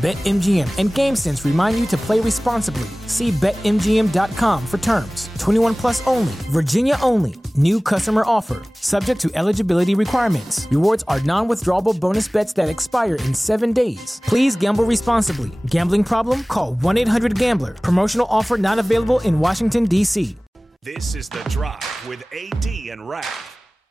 BetMGM and GameSense remind you to play responsibly. See BetMGM.com for terms. 21 plus only, Virginia only. New customer offer, subject to eligibility requirements. Rewards are non withdrawable bonus bets that expire in seven days. Please gamble responsibly. Gambling problem? Call 1 800 Gambler. Promotional offer not available in Washington, D.C. This is The Drive with AD and Raf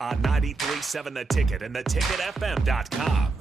on 93.7 The Ticket and theticketfm.com.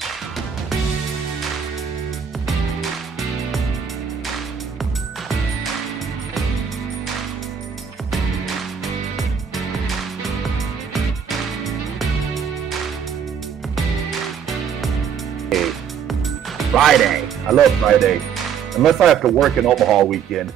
Friday. I love Friday. Unless I have to work in Omaha weekend.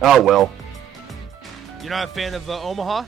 Oh well. You're not a fan of uh, Omaha?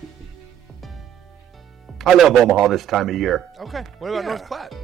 I love Omaha this time of year. Okay. What about Yeah. North Platte?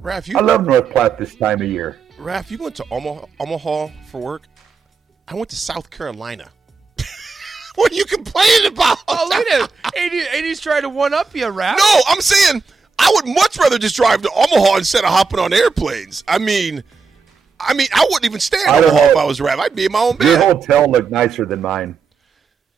Raph, you I love North Platte this time of year. Raph, you went to Omaha, Omaha for work. I went to South Carolina. what are you complaining about? Oh, look at him. AD, AD's trying to one up you, Rap. No, I'm saying I would much rather just drive to Omaha instead of hopping on airplanes. I mean, I mean, I wouldn't even stay in I don't Omaha know. if I was Raph. I'd be in my own Your bed. hotel looked nicer than mine.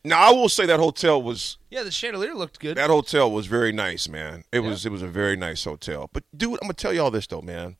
Now, I will say that hotel was Yeah, the chandelier looked good. that hotel was very nice, man. It was it was a very nice hotel. But dude, I'm gonna tell you all this though, man.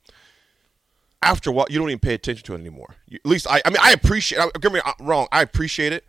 After a while, you don't even pay attention to it anymore. You, at least I, I mean, I appreciate. Don't get me wrong, I appreciate it,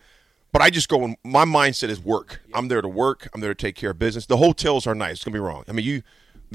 but I just go. when My mindset is work. I'm there to work. I'm there to take care of business. The hotels are nice. Don't get me wrong. I mean, you,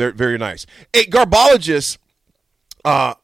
they're very nice. Hey, garbologist, uh,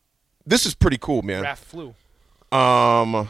this is pretty cool, man. Raf flew. Um,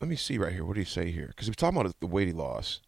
let me see right here. What did he say here? Because we're talking about the weight he lost.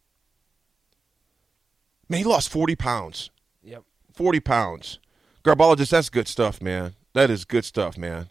Man, he lost forty pounds. Yep. Forty pounds. Garbologist, that's good stuff, man. That is good stuff, man.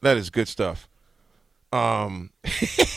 That is good stuff. Um,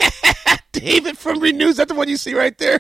David from Renews. That's the one you see right there.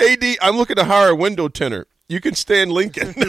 Ad, I'm looking to hire a window tinner. You can stand in Lincoln.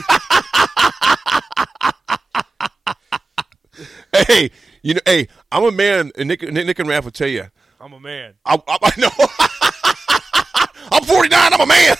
hey, you know, hey, I'm a man, and Nick, Nick, Nick and Raph will tell you. I'm a man. I, I, I know. I'm 49. I'm a man.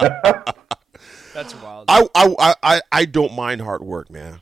That's wild. I, I, I, I don't mind hard work, man.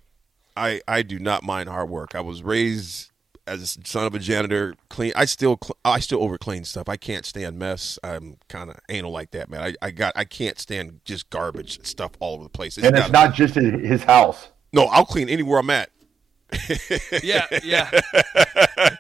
I, I do not mind hard work. I was raised as a son of a janitor. Clean. I still, cl- I still over clean stuff. I can't stand mess. I'm kind of anal like that, man. I, I got, I can't stand just garbage and stuff all over the place. And it's not just his his house. No, I'll clean anywhere I'm at. yeah, yeah.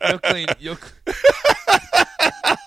You'll clean. You'll. cl-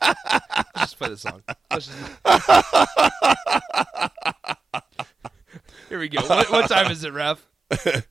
Let's just play the song. Just... Here we go. What, what time is it, Raf?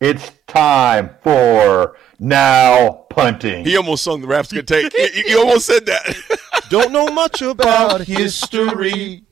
It's time for now punting. He almost sung the raps good take. he, he almost said that. Don't know much about history.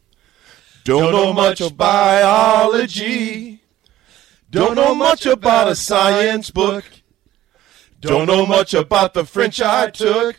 Don't know much of biology. Don't know much about a science book. Don't know much about the French I took.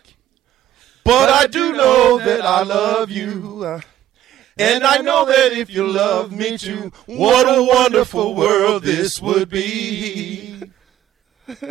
But I do know that I love you. And I know that if you love me too, what a wonderful world this would be.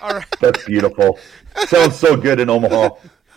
All right. That's beautiful. Sounds so good in Omaha.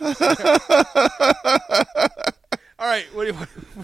All right. What do you,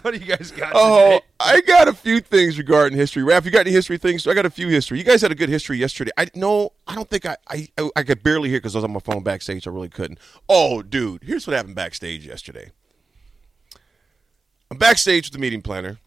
what do you guys got? Oh, today? I got a few things regarding history. Raph, you got any history things? I got a few history. You guys had a good history yesterday. I no, I don't think I I, I could barely hear because I was on my phone backstage. I really couldn't. Oh, dude, here's what happened backstage yesterday. I'm backstage with the meeting planner,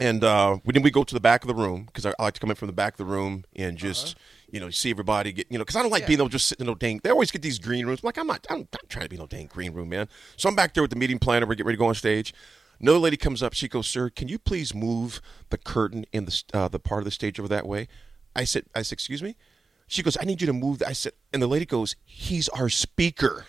and uh, we then we go to the back of the room because I, I like to come in from the back of the room and just you know see everybody get you know because I don't like being able to just sit in no dang. They always get these green rooms. I'm like I'm not I'm not trying to be no dang green room, man. So I'm back there with the meeting planner. We get ready to go on stage. Another lady comes up. She goes, "Sir, can you please move the curtain in the uh, the part of the stage over that way?" I said, I said, excuse me. She goes, I need you to move. I said, and the lady goes, he's our speaker.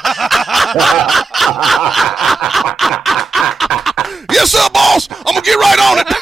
yes, sir, boss. I'm gonna get right on it.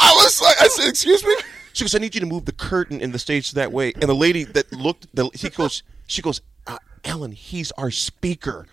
I was like, I said, excuse me. She goes, I need you to move the curtain in the stage that way. And the lady that looked, the, he goes, she goes, uh, Ellen, he's our speaker.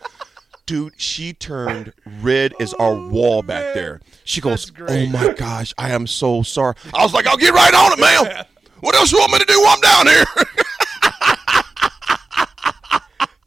Dude, she turned red as our wall back there. She goes, "Oh my gosh, I am so sorry." I was like, "I'll get right on it, ma'am. What else you want me to do while I'm down here?"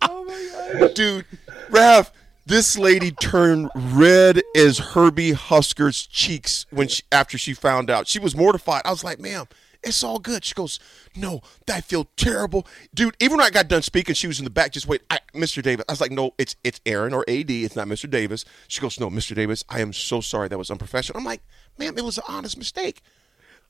Oh my gosh. dude, Rav, this lady turned red as Herbie Husker's cheeks when she after she found out. She was mortified. I was like, "Ma'am, it's all good." She goes, "No, I feel terrible, dude." Even when I got done speaking, she was in the back. Just wait, I, Mr. Davis. I was like, "No, it's it's Aaron or AD. It's not Mr. Davis." She goes, "No, Mr. Davis. I am so sorry. That was unprofessional." I'm like, "Ma'am, it was an honest mistake."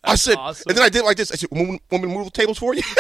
I said, awesome. and then I did it like this. I said, "Want want me move the tables for you?"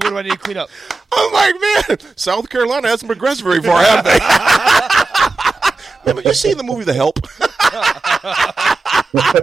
what do I need to clean up? I'm like, man, South Carolina hasn't progressed very far, have they? Man, but you seen the movie The Help? That's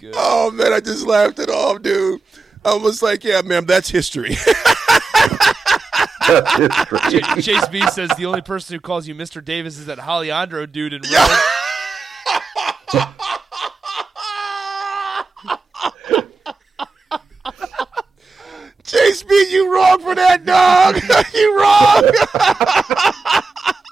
good. Oh man, I just laughed it off, dude. I was like, yeah, ma'am, that's history. That's history. Chase B says the only person who calls you Mr. Davis is that Alejandro dude in Yeah. Rome. Chase B, you wrong for that, dog. you wrong.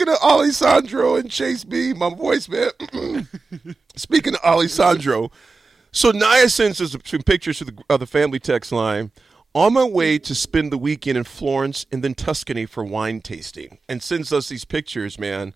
speaking of Alessandro and Chase B, my voice, man. speaking of Alessandro, so Naya sends us some pictures to the, uh, the family text line. On my way to spend the weekend in Florence and then Tuscany for wine tasting, and sends us these pictures, man.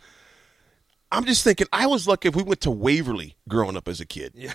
I'm just thinking, I was lucky if we went to Waverly growing up as a kid. Yeah.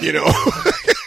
You know?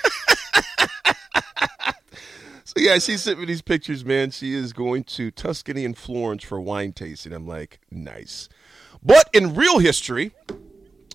So yeah, she sent me these pictures, man. She is going to Tuscany and Florence for wine tasting. I'm like, nice. But in real history,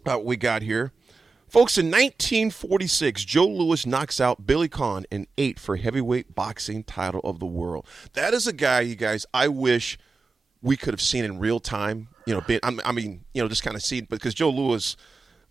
uh, we got here, folks. In 1946, Joe Louis knocks out Billy Conn in eight for heavyweight boxing title of the world. That is a guy, you guys. I wish we could have seen in real time. You know, I mean, you know, just kind of see because Joe Louis.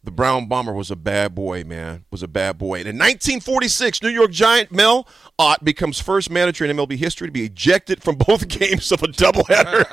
The Brown Bomber was a bad boy, man. Was a bad boy. And in 1946, New York Giant Mel Ott becomes first manager in MLB history to be ejected from both games of a doubleheader.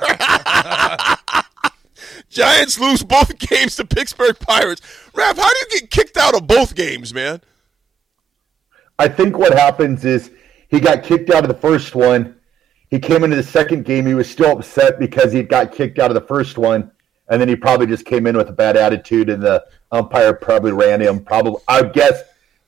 Giants lose both games to Pittsburgh Pirates. Raph, how do you get kicked out of both games, man? I think what happens is he got kicked out of the first one. He came into the second game. He was still upset because he got kicked out of the first one, and then he probably just came in with a bad attitude, and the umpire probably ran him. Probably, I guess,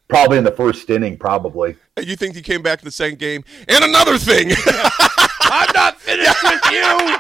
probably in the first inning, probably. You think he came back in the second game? And another thing. I'm not finished with you.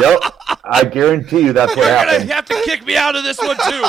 Yep, I guarantee you that's what happened. You're gonna have to kick me out of this one too.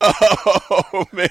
oh, man.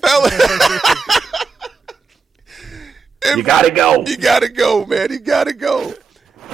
Fella. You gotta go. You got to go, man. You got to go.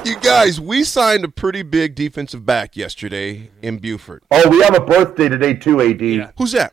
You guys, we signed a pretty big defensive back yesterday in Buford. Oh, we have a birthday today too, AD. Who's that?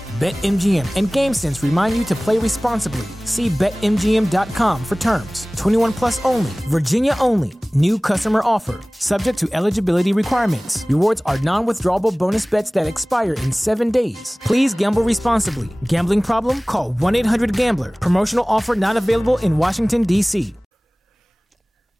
BetMGM and GameSense remind you to play responsibly. See BetMGM.com for terms. 21 plus only, Virginia only. New customer offer. Subject to eligibility requirements. Rewards are non withdrawable bonus bets that expire in seven days. Please gamble responsibly. Gambling problem? Call 1 800 Gambler. Promotional offer not available in Washington, D.C.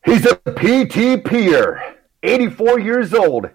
He's a PTPer, 84 years old,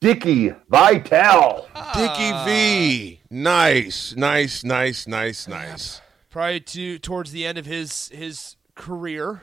Dickie Vitale. Dickie V. Nice, nice, nice, nice, nice. Probably to towards the end of his his career.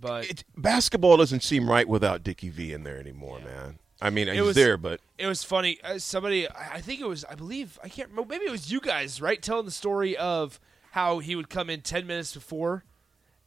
But it, basketball doesn't seem right without Dickie V in there anymore, man. I mean, he's was- there, but it was funny. Uh, somebody, I I think it was, I believe, I can't remember. Maybe it was you guys, right? Telling the story of how he would come in ten minutes before,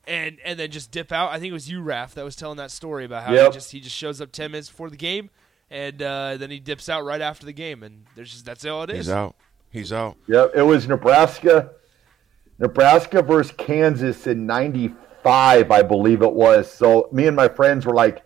and and then just dip out. I think it was you, Raph, that was telling that story about how he just he just shows up ten minutes before the game, and uh, then he dips out right after the game, and there's just that's all it is. he's out. He's out. Yeah, it was Nebraska, Nebraska versus Kansas in '95, I believe it was. So me and my friends were like,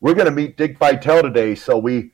"We're going to meet Dick Vitale today." So we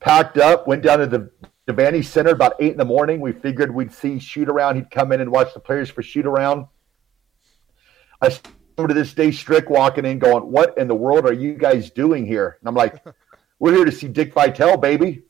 packed up, went down to the Devaney Center about eight in the morning. We figured we'd see shoot around. He'd come in and watch the players for shoot around. I still remember to this day Strick walking in, going, "What in the world are you guys doing here?" And I'm like, "We're here to see Dick Vitale, baby."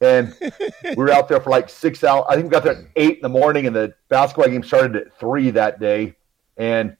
And we were out there for like six hours. I think we got there at eight in the morning, and the basketball game started at three that day. And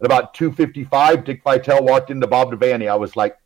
at about two fifty-five, Dick Vitale walked into Bob Devaney. I was like,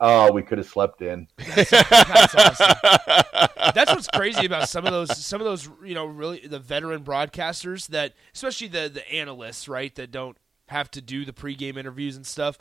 "Oh, we could have slept in." That's awesome. That's what's crazy about some of those some of those you know really the veteran broadcasters that especially the the analysts right that don't have to do the pregame interviews and stuff.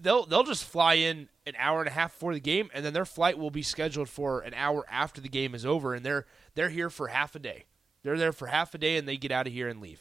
They'll they'll just fly in an hour and a half before the game, and then their flight will be scheduled for an hour after the game is over, and they're they're here for half a day. They're there for half a day, and they get out of here and leave.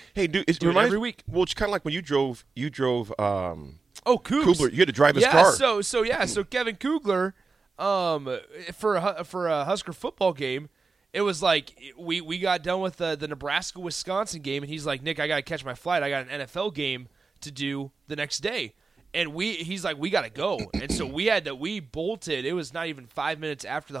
Hey, dude, it Do it reminds every week. Well, it's kind of like when you drove. You drove um, Oh. Kugler. You had to drive his yeah, car. so so yeah, so Kevin Kugler, um, for a, for a Husker football game, it was like we we got done with the the Nebraska Wisconsin game, and he's like, Nick, I gotta catch my flight. I got an NFL game to do the next day, and we he's like, we gotta go, and so we had to we bolted. It was not even five minutes after the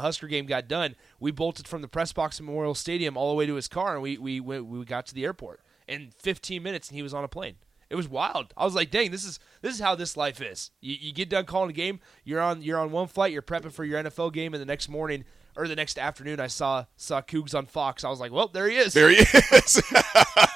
Husker game got done. We bolted from the press box at Memorial Stadium all the way to his car, and we we went, we got to the airport in 15 minutes, and he was on a plane. It was wild. I was like, "Dang, this is this is how this life is." You, you get done calling a game, you're on you're on one flight, you're prepping for your NFL game, and the next morning or the next afternoon, I saw saw Cougs on Fox. I was like, "Well, there he is." there he is.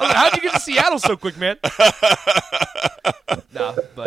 Like, How'd you get to Seattle so quick, man?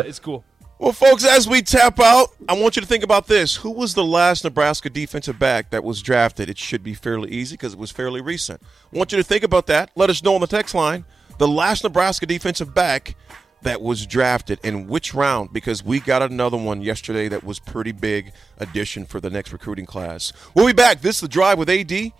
it's cool. well, folks, as we tap out, I want you to think about this: Who was the last Nebraska defensive back that was drafted? It should be fairly easy because it was fairly recent. I want you to think about that. Let us know on the text line the last Nebraska defensive back that was drafted in which round because we got another one yesterday that was pretty big addition for the next recruiting class. We'll be back. This is the drive with AD and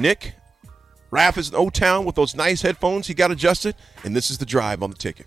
Nick. Raph is in O Town with those nice headphones he got adjusted, and this is the drive on the ticket.